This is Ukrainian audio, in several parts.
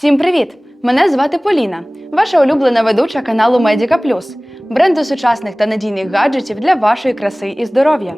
Всім привіт! Мене звати Поліна, ваша улюблена ведуча каналу Медіка Плюс, бренду сучасних та надійних гаджетів для вашої краси і здоров'я.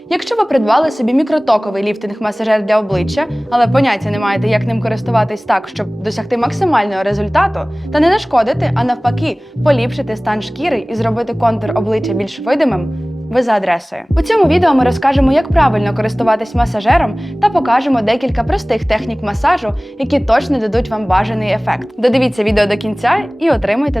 Якщо ви придбали собі мікротоковий ліфтинг-масажер для обличчя, але поняття не маєте, як ним користуватись так, щоб досягти максимального результату та не нашкодити, а навпаки, поліпшити стан шкіри і зробити контур обличчя більш видимим, ви за адресою. У цьому відео ми розкажемо, як правильно користуватись масажером та покажемо декілька простих технік масажу, які точно дадуть вам бажаний ефект. Додивіться відео до кінця і отримайте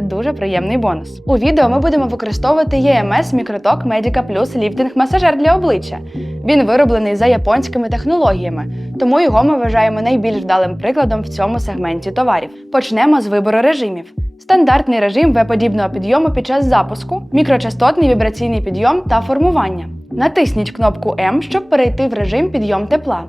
дуже приємний бонус. У відео ми будемо використовувати EMS Мікроток Medica Plus ліфтинг масажер для обличчя. Він вироблений за японськими технологіями, тому його ми вважаємо найбільш вдалим прикладом в цьому сегменті товарів. Почнемо з вибору режимів. Стандартний режим В-подібного підйому під час запуску, мікрочастотний вібраційний підйом та формування. Натисніть кнопку М, щоб перейти в режим підйом тепла.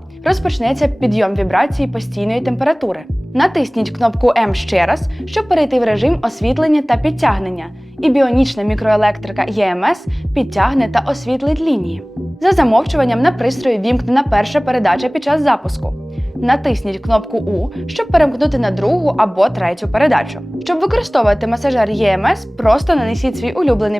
Розпочнеться підйом вібрації постійної температури. Натисніть кнопку М ще раз, щоб перейти в режим освітлення та підтягнення. І біонічна мікроелектрика ЄМС підтягне та освітлить лінії. За замовчуванням на пристрої вімкнена перша передача під час запуску. Натисніть кнопку У, щоб перемкнути на другу або третю передачу. Щоб використовувати масажер ЄМС, просто нанесіть свій улюблений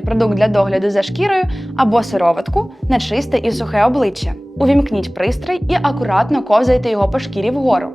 продукт для догляду за шкірою або сироватку на чисте і сухе обличчя. Увімкніть пристрій і акуратно ковзайте його по шкірі вгору.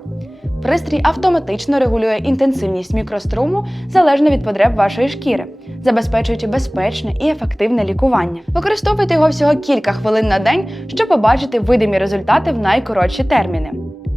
Пристрій автоматично регулює інтенсивність мікроструму залежно від потреб вашої шкіри, забезпечуючи безпечне і ефективне лікування. Використовуйте його всього кілька хвилин на день, щоб побачити видимі результати в найкоротші терміни.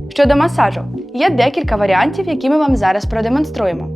Щодо масажу, є декілька варіантів, які ми вам зараз продемонструємо.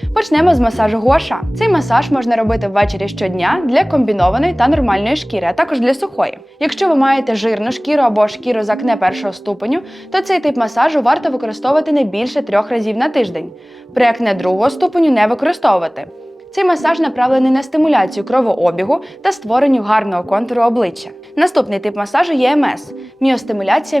Почнемо з масажу гуаша. Цей масаж можна робити ввечері щодня для комбінованої та нормальної шкіри, а також для сухої. Якщо ви маєте жирну шкіру або шкіру з акне першого ступеню, то цей тип масажу варто використовувати не більше трьох разів на тиждень. При акне другого ступеню не використовувати. Цей масаж направлений на стимуляцію кровообігу та створенню гарного контуру обличчя. Наступний тип масажу є МС – міостимуляція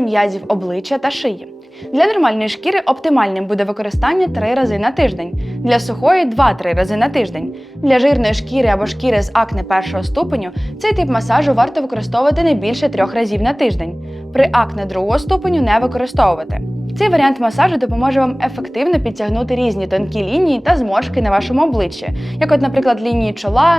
м'язів обличчя та шиї. Для нормальної шкіри оптимальним буде використання 3 рази на тиждень, для сухої 2-3 рази на тиждень. Для жирної шкіри або шкіри з акне першого ступеню цей тип масажу варто використовувати не більше 3 разів на тиждень. При акне другого ступеню не використовувати. Цей варіант масажу допоможе вам ефективно підтягнути різні тонкі лінії та зморшки на вашому обличчі, як, от, наприклад, лінії чола,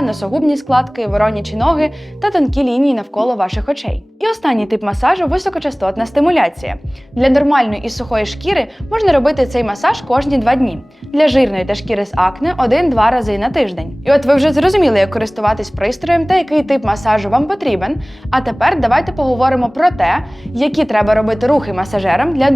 носогубні складки, воронячі ноги та тонкі лінії навколо ваших очей. І останній тип масажу високочастотна стимуляція. Для нормальної і сухої шкіри можна робити цей масаж кожні два дні. Для жирної та шкіри з акне один-два рази на тиждень. І от ви вже зрозуміли, як користуватись пристроєм та який тип масажу вам потрібен. А тепер давайте поговоримо про те, які треба робити рухи масажерам для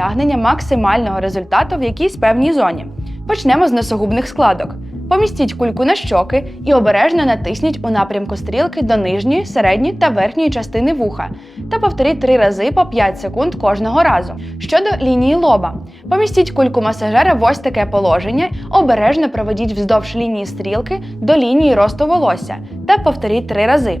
досягнення максимального результату в якійсь певній зоні. Почнемо з носогубних складок. Помістіть кульку на щоки і обережно натисніть у напрямку стрілки до нижньої, середньої та верхньої частини вуха та повторіть три рази по 5 секунд кожного разу. Щодо лінії лоба, помістіть кульку масажера в ось таке положення, обережно проведіть вздовж лінії стрілки до лінії росту волосся та повторіть три рази.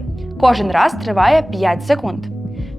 Кожен раз триває 5 секунд.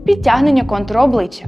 Підтягнення контуру обличчя.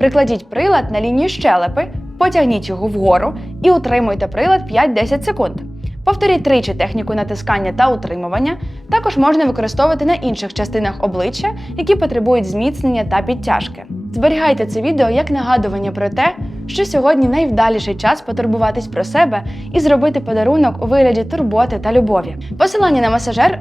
Прикладіть прилад на лінію щелепи, потягніть його вгору і утримуйте прилад 5-10 секунд. Повторіть тричі техніку натискання та утримування. Також можна використовувати на інших частинах обличчя, які потребують зміцнення та підтяжки. Зберігайте це відео як нагадування про те, що сьогодні найвдаліший час потурбуватись про себе і зробити подарунок у вигляді турботи та любові. Посилання на масажер,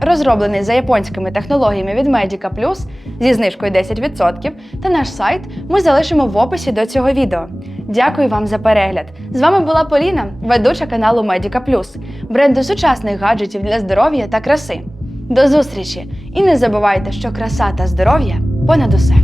розроблений за японськими технологіями від Medica Plus зі знижкою 10%, та наш сайт ми залишимо в описі до цього відео. Дякую вам за перегляд! З вами була Поліна, ведуча каналу Medica Plus, бренду сучасних гаджетів для здоров'я та краси. До зустрічі! І не забувайте, що краса та здоров'я понад усе!